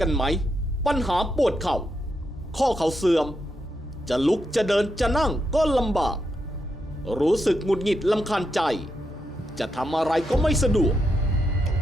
กันไหม ปัญหาปวดเข่า ข้อเข่าเสื่อม จะลุกจะเดินจะนั่งก็ลำบาก รู้สึกหงุดหงิดลำคาญใจ จะทำอะไรก็ไม่สะดวก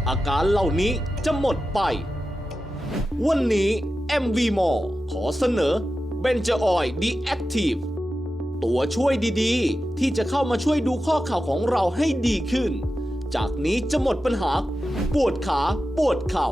อาการเหล่านี้จะหมดไป วันนี้ MV m o ขอเสนอ b e n j o y Deactive ตัวช่วยดีๆ ที่จะเข้ามาช่วยดูข้อเข่าของเราให้ดีขึ้น จากนี้จะหมดปัญหา ปวดขาปวดเข่า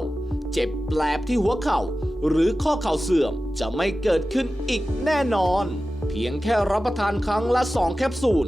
เจ็บแปลบที่หัวเข่า หรือข้อเข่าเสื่อมจะไม่เกิดขึ้นอีกแน่นอน เพียงแค่รับประทานครั้งละ 2 แคปซูล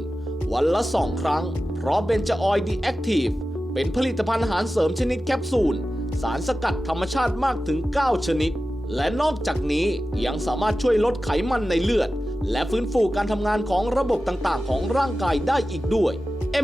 วันละ 2 ครั้ง เพราะเบนจ o ออยดีแอคทีฟเป็นผลิตภัณฑ์อาหารเสริมชนิดแคปซูล สารสกัดธรรมชาติมากถึง 9 ชนิด และนอกจากนี้ยังสามารถช่วยลดไขมันในเลือด และฟื้นฟูการทำงานของระบบต่างๆ ของร่างกายได้อีกด้วย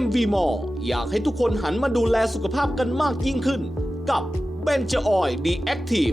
MV m o อยากให้ทุกคนหันมาดูแลสุขภาพกันมากยิ่งขึ้น กับ b e n j o ออยดีแอคทีฟ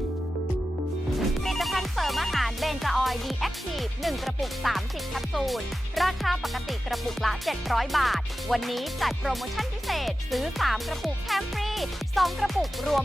ผลิตภัณฑ์เสริมอาหารเบนจาออยดีแอคทีฟ1กระปุก 30แคปซูล ราคาปกติกระปุกละ 700 บาท วันนี้จัดโปรโมชั่นพิเศษ ซื้อ 3 กระปุกแถมฟรี 2 กระปุกรวม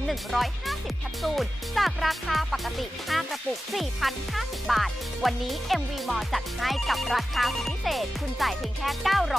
150 แคปซูล จากราคาปกติ 5 กระปุก 4,050 บาท วันนี้ MV m a l l จัดให้กับราคาสุดพิเศษ คุณจ่ายเพียงแค่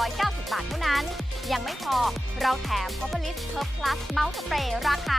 990 บาทเท่านั้น ยังไม่พอเราแถม p o p u l i s p e r Plus เมาส์สเปรย์ราคา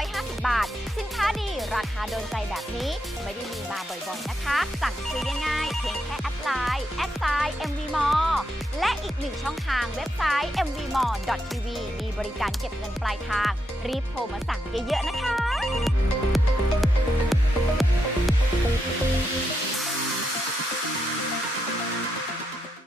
550 บาท สินค้าดีราคาโดนใจแบบนี้ ไม่ได้มีมาบ่อยๆนะคะ สั่งซื้อง่ายๆเพียงแค่แอดไลน์แอดไซน์ MVMall และอีกหนึ่งช่องทางเว็บไซต์ mvmall.tv มีบริการเก็บเงินปลายทาง รีบโทรมาสั่งเยอะๆนะคะ